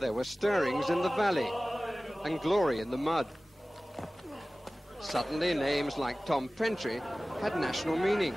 there were stirrings in the valley and glory in the mud. Suddenly, names like Ton Pentre had national meaning.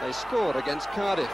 They scored against Cardiff,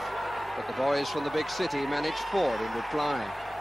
but the boys from the big city managed four in reply.